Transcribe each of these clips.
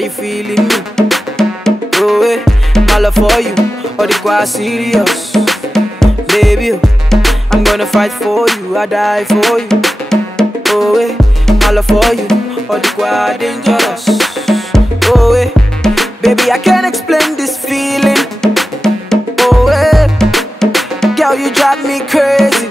you feeling me? Oh, eh, my love for you, all the quite serious. Baby, oh, I'm gonna fight for you, I die for you. Oh, eh, my love for you, all the quite dangerous. Oh, eh, baby, I can't explain this feeling. Oh, eh, girl, you drive me crazy.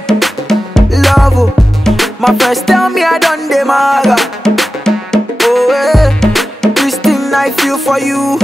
Love, oh, my friends tell me I done the maga. For you.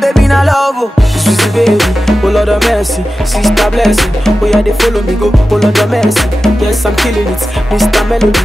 Baby, na love, oh. Sweetie baby, oh Lord of mercy, sister blessing. Oh yeah, they follow me go, oh Lord of mercy. Yes, I'm killing it, Mr. Melody,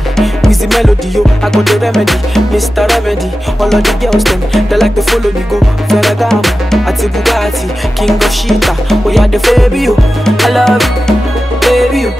Wheezy Melody, yo. I got the remedy, Mr. Remedy. All of the girls them, they like to follow me go. Ferragamo, Ati Bugatti, King of Shita. Oh yeah, they baby, yo. I love you, baby, yo.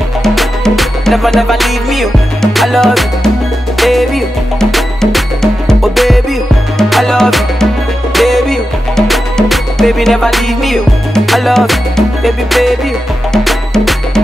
Never, never leave me, yo. I love you, Baby, never leave me. I love you, baby, baby.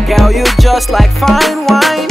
Girl, you just like fine wine.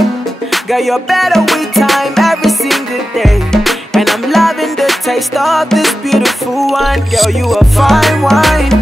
Girl, you're better with time every single day. And I'm loving the taste of this beautiful wine. Girl, you a fine wine.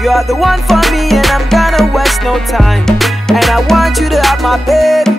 You are the one for me, and I'm gonna waste no time. And I want you to have my baby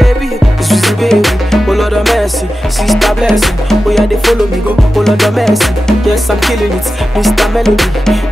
baby, sweetie baby. Lord of mercy, sister blessing. Oh yeah, they follow me go. Oh Lord of mercy, yes I'm killing it. Mr. Melody,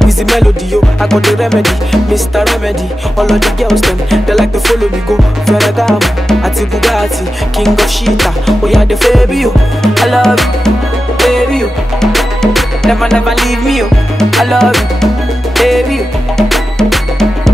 Wheezy Melody, yo. I got the remedy, Mr. Remedy. All of the girls them, they like to follow me go. Ferragamo, Ati Bugatti, King of Shita. Oh yeah, they baby, yo. I love you, baby, yo. Never, never leave me, yo. I love you, baby, yo.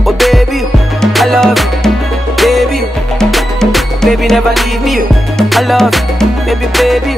Oh baby, yo. I love you, baby. yo. Baby, never leave me. oh. I love you, baby, baby.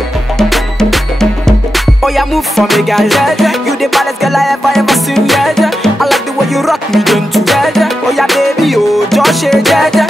Oh, yeah, move for me, girl. Yeah, yeah. You the baddest girl I ever, ever seen. Yeah, yeah. I like the way you rock me, gentle. Yeah, yeah. Oh, yeah, baby, oh, Josh, yeah, yeah.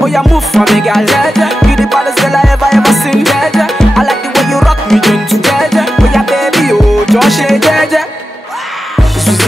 Oh, yeah, move for me, girl. Yeah, yeah.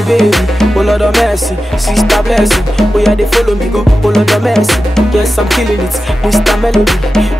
Baby, oh Lord of mercy, sister blessing. Oh yeah, they follow me go, oh Lord of mercy. Yes, I'm killing it, Mr. Melody,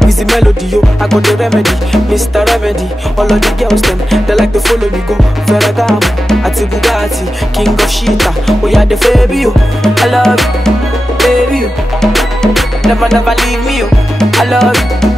Wheezy Melody, yo. I got the remedy, Mr. Remedy. All of the girls them, they like to follow me go. Ferragamo, Ati Bugatti, King of Shita. Oh yeah, they baby, yo. I love you, baby, yo. Never, never leave me, yo. I love you,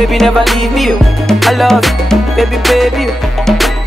Baby, never leave me. I love you, baby, baby.